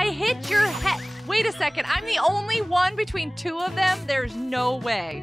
I hit your head. Wait a second. I'm the only one between two of them? There's no way.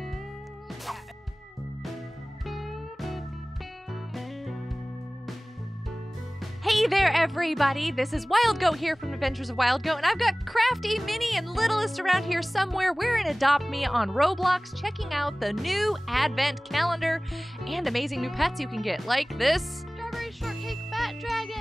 Hey there, everybody! This is Wild Goat here from Adventures of Wild Goat, and I've got Crafty, Minnie, and Littlest around here somewhere. We're in Adopt Me on Roblox, checking out the new Advent calendar and amazing new pets you can get, like this. Strawberry shortcake Bat Dragon.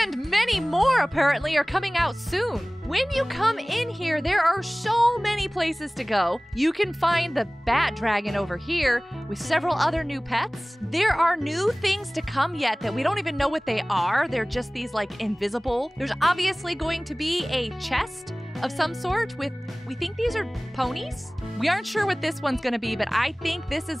And many more apparently are coming out soon. When you come in here, there are so many places to go. You can find the Bat Dragon over here with several other new pets. There are new things to come yet that we don't even know what they are. They're just these like invisible. There's obviously going to be a chest of some sort with, we think these are ponies? We aren't sure what this one's gonna be, but I think this is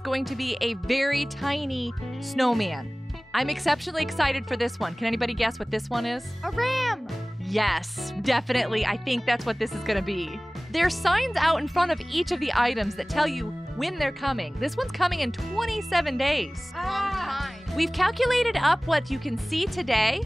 going to be a very tiny snowman. I'm exceptionally excited for this one. Can anybody guess what this one is? A ram. Yes, definitely. I think that's what this is going to be. There's signs out in front of each of the items that tell you when they're coming. This one's coming in 27 days. Ah. We've calculated up what you can see today,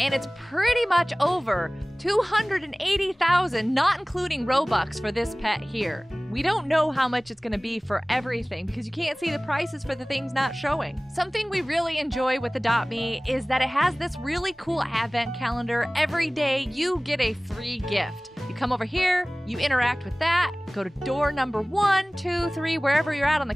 and it's pretty much over 280,000, not including Robux for this pet here. We don't know how much it's going to be for everything because you can't see the prices for the things not showing. Something we really enjoy with Adopt Me is that it has this really cool advent calendar. Every day you get a free gift. You come over here, you interact with that, go to door number one, two, three, wherever you're at on the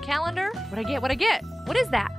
calendar. What I get, what I get. What is that?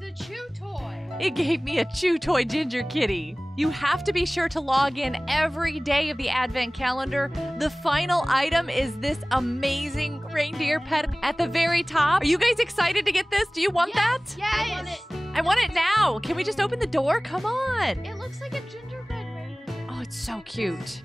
It's a chew toy. It gave me a chew toy ginger kitty. You have to be sure to log in every day of the advent calendar. The final item is this amazing reindeer pet at the very top. Are you guys excited to get this? Do you want that? Yes. I want it. I want it now. Can we just open the door? Come on. It looks like a gingerbread reindeer. Oh, it's so cute.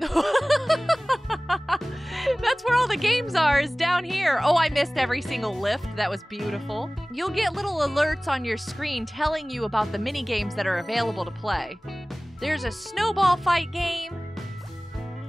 That's where all the games are, is down here. Oh, I missed every single lift. That was beautiful. You'll get little alerts on your screen telling you about the mini games that are available to play. There's a snowball fight game.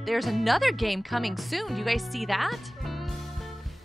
There's another game coming soon. Do you guys see that?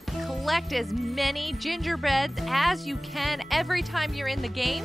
Collect as many gingerbreads as you can every time you're in the game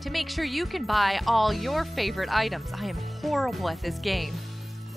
to make sure you can buy all your favorite items. I am horrible at this game.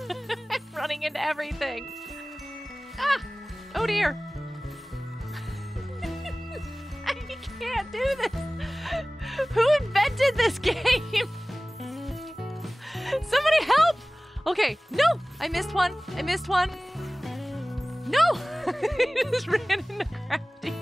I'm running into everything. Ah! Oh dear. I can't do this. Who invented this game? Somebody help! Okay, no! I missed one. I missed one. No! I just ran into Crafty.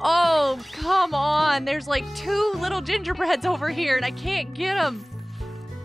Oh, come on. There's like two little gingerbreads over here and I can't get them.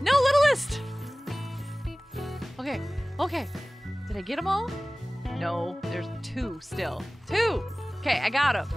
No, littlest! Okay, okay. Did I get them all? No, there's two still. Two! Okay, I got them.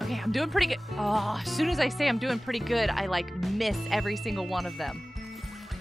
Okay, I'm doing pretty good. Oh, as soon as I say I'm doing pretty good, I like miss every single one of them.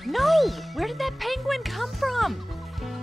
No! Where did that penguin come from?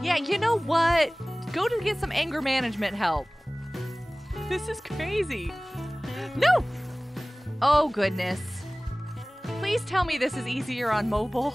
Yeah, you know what? Go to get some anger management help. This is crazy. No! Oh, goodness. Please tell me this is easier on mobile.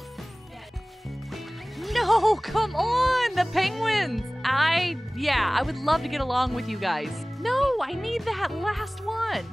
No, come on, the penguins. I, yeah, I would love to get along with you guys. No, I need that last one.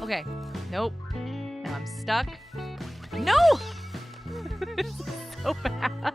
Okay, nope. Now I'm stuck. No! so bad.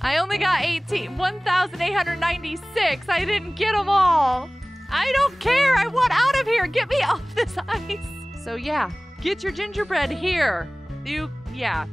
I only got 18, 1,896. I didn't get them all. I don't care. I want out of here. Get me off this ice. So yeah, get your gingerbread here. You, yeah.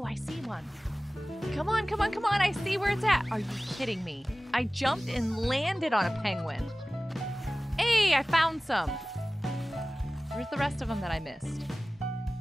Oh, I see one. Come on, come on, come on. I see where it's at. Are you kidding me? I jumped and landed on a penguin. Hey, I found some. Where's the rest of them that I missed?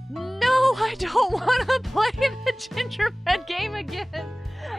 No, I don't want to play the gingerbread game again.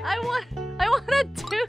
I want I want to do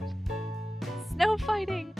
snow fighting.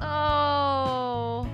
Oh.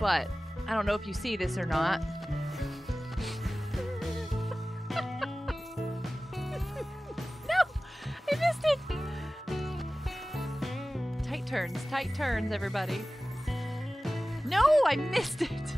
But I don't know if you see this or not. no, I missed it. Tight turns, tight turns, everybody. No, I missed it.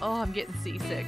Oh, I'm getting seasick.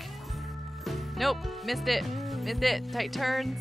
Nope, missed it. Missed it. Tight turns.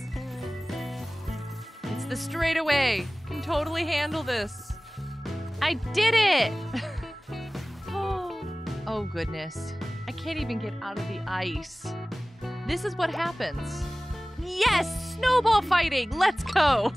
It's the straightaway. Can totally handle this. I did it. goodness. I can't even get out of the ice. This is what happens. Yes! Snowball fighting! Let's go!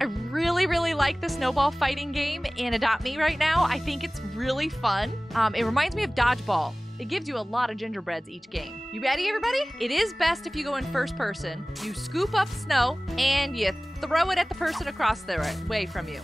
I really, really like the snowball fighting game in Adopt Me right now. I think it's really fun. Um, it reminds me of Dodgeball. It gives you a lot of gingerbreads each game. You ready, everybody? It is best if you go in first person. You scoop up snow and you throw it at the person across the way from you.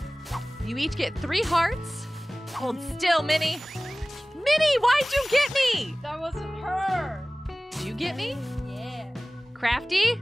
You each get three hearts. Hold still, Minnie. Minnie, why'd you get me? That wasn't her. Did you get me? Yeah. Crafty?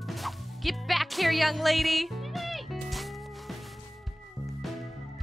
Get back here, young lady. Minnie!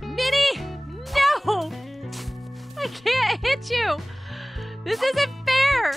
Minnie! No! I can't hit you! This isn't fair!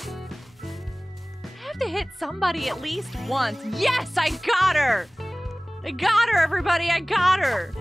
I have to hit somebody at least once. Yes, I got her! I got her, everybody! I got her!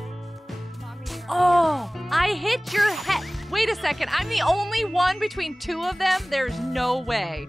Oh, I hit your head. Wait a second. I'm the only one between two of them? There's no way.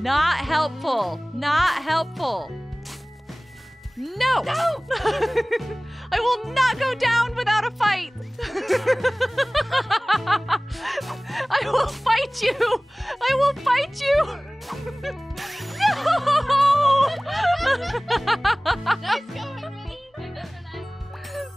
Not helpful. Not helpful. No. No.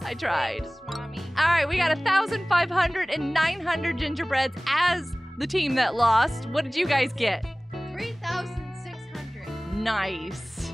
I tried. Thanks, Mommy. All right, we got 1,500 and 900 gingerbreads as the team that lost. What did you guys get? 3,600. Nice.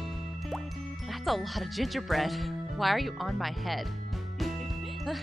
That's a lot of gingerbread. Why are you on my head? Run,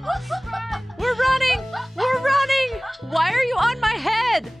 Mommy, run. We're running! We're running! Why are you on my head?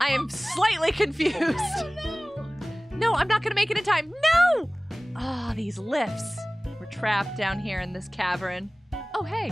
I am slightly confused. no. No, I'm not gonna make it in time. No! Oh, these lifts. We're trapped down here in this cavern. Oh, hey.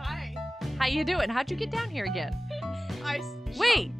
Hi. How you doing? How'd you get down here again? I Wait.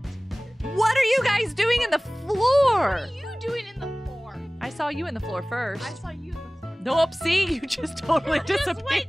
What are you guys doing in the floor? What are you doing in the floor? I saw you in the floor first. I saw you in the floor. Nope, see? You just totally I just disappeared.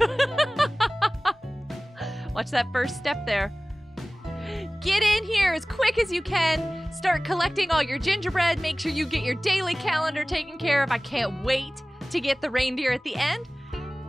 went Watch that first step there. Get in here as quick as you can. Start collecting all your gingerbread. Make sure you get your daily calendar taken care of. I can't wait to get the reindeer at the end.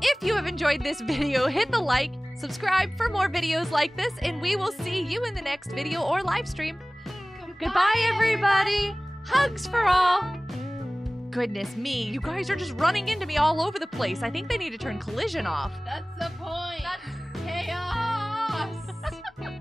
If you have enjoyed this video, hit the like, subscribe for more videos like this, and we will see you in the next video or live stream. Goodbye, everybody. Hugs for all. Goodness me, you guys are just running into me all over the place. I think they need to turn collision off. That's the point. That's chaos.